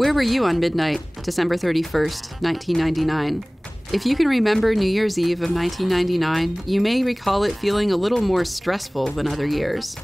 Where were you on midnight, December 31st, 1999? If you can remember New Year's Eve of 1999, you may recall it feeling a little more stressful than other years.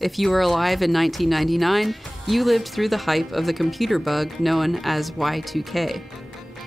If you were alive in 1999, you lived through the hype of the computer bug known as Y2K.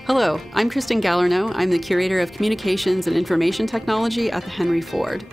Hello, I'm Kristen Gallerneaux. I'm the curator of communications and information technology at the Henry Ford.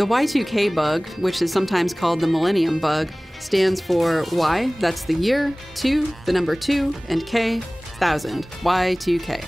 The Y2K bug, which is sometimes called the Millennium bug, stands for Y, that's the year, 2, the number 2, and K, thousand, Y2K.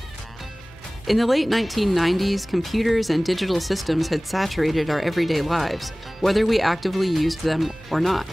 In the late 1990s, computers and digital systems had saturated our everyday lives, whether we actively used them or not.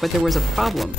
But there was a problem.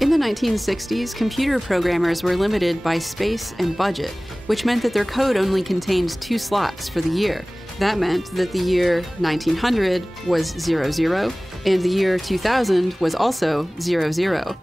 In the 1960s, computer programmers were limited by space and budget, which meant that their code only contained two slots for the year. That meant that the year 1900 was 00, and the year 2000 was also 00.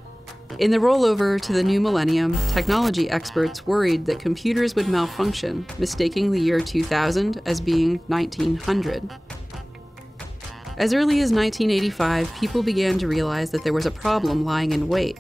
In the rollover to the new millennium, technology experts worried that computers would malfunction, mistaking the year 2000 as being 1900. As early as 1985, people began to realize that there was a problem lying in wait.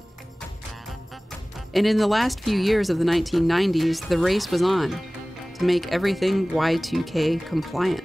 And in the last few years of the 1990s, the race was on to make everything Y2K compliant.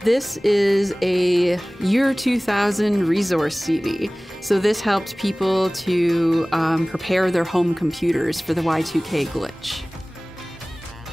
This is a year 2000 resource CD. So this helped people to um, prepare their home computers for the Y2K glitch.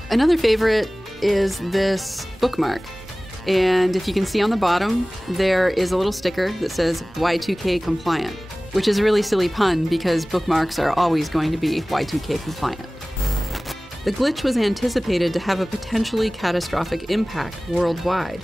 Another favorite is this bookmark. And if you can see on the bottom, there is a little sticker that says Y2K compliant, which is a really silly pun because bookmarks are always going to be Y2K compliant. The glitch was anticipated to have a potentially catastrophic impact worldwide.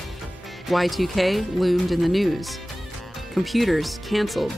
Y2K loomed in the news. Computers canceled.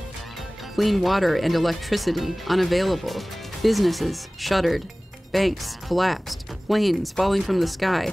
Clean water and electricity unavailable. Businesses shuttered. Banks collapsed. Planes falling from the sky.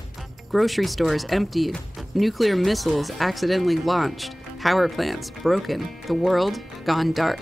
Grocery stores emptied nuclear missiles accidentally launched, power plants broken, the world gone dark.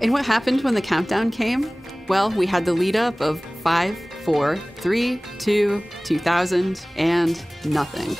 And what happened when the countdown came? Well, we had the lead up of 5, 4, 3, 2, 2000, and nothing.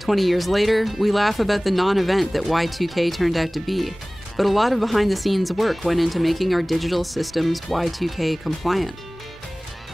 20 years later, we laugh about the non event that Y2K turned out to be, but a lot of behind the scenes work went into making our digital systems Y2K compliant.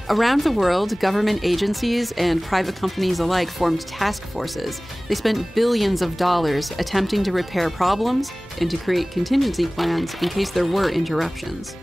Around the world, government agencies and private companies alike formed task forces. They spent billions of dollars attempting to repair problems and to create contingency plans in case there were interruptions.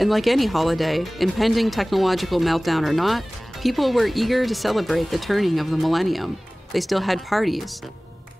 And like any holiday, impending technological meltdown or not, people were eager to celebrate the turning of the millennium. They still had parties.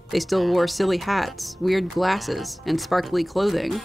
They still wore silly hats, weird glasses, and sparkly clothing.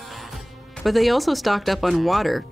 But they also stocked up on water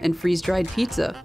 and freeze dried pizza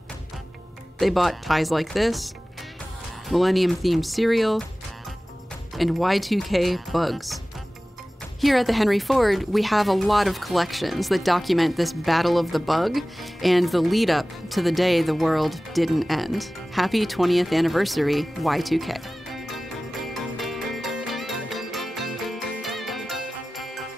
they bought ties like this, Millennium themed cereal, and Y2K bugs. Here at the Henry Ford, we have a lot of collections that document this battle of the bug and the lead up to the day the world didn't end. Happy 20th anniversary, Y2K.